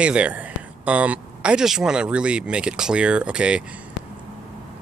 Hey there. Um, I just want to really make it clear, okay?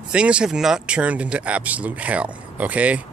Things have not turned into absolute hell, okay?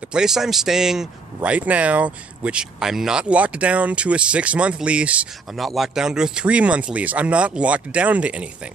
The place I'm staying right now, which I'm not locked down to a six month lease, I'm not locked down to a three month lease, I'm not locked down to anything.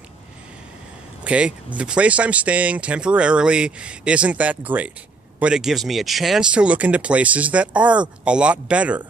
Okay? The place I'm staying temporarily isn't that great, but it gives me a chance to look into places that are a lot better.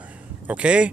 Okay?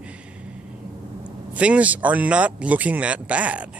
Things are not looking that bad.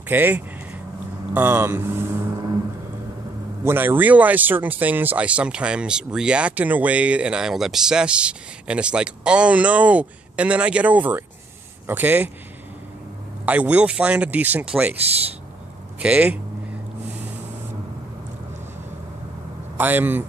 Okay? Um, when I realize certain things, I sometimes react in a way and I will obsess, and it's like, oh no, and then I get over it. Okay? I will find a decent place. Okay? I'm.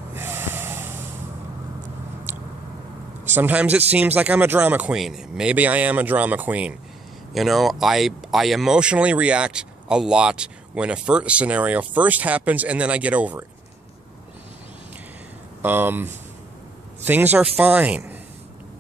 Sometimes it seems like I'm a drama queen. Maybe I am a drama queen. You know, I I emotionally react a lot when a first scenario first happens and then I get over it. Um, things are fine.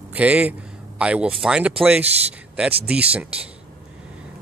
Okay? I will find a place that's decent.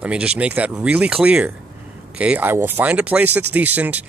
Let me just make that really clear. Okay? I will find a place that's decent.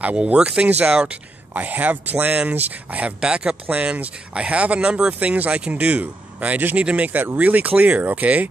I will work things out. I have plans. I have backup plans. I have a number of things I can do. I just need to make that really clear, okay?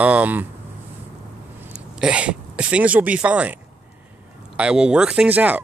Um, things will be fine. I will work things out.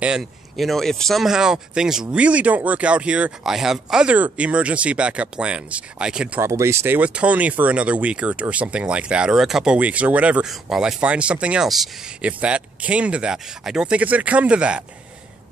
And, you know, if somehow things really don't work out here, I have other emergency backup plans. I could probably stay with Tony for another week or, or something like that, or a couple weeks or whatever, while I find something else. If that came to that, I don't think it's going to come to that.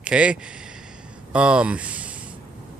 Okay? Um,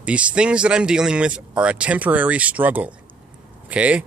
these things that I'm dealing with are a temporary struggle. Okay?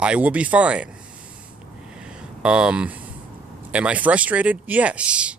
I will be fine. Um, am I frustrated? Yes.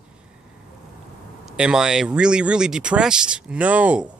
Am I really, really depressed? No.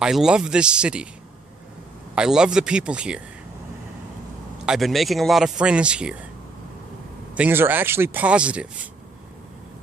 I love this city. I love the people here. I've been making a lot of friends here. Things are actually positive.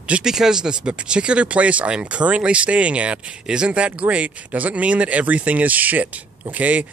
Just because the, the particular place I'm currently staying at isn't that great doesn't mean that everything is shit, okay?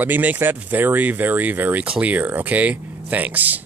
Let me make that very, very, very clear, okay? Thanks.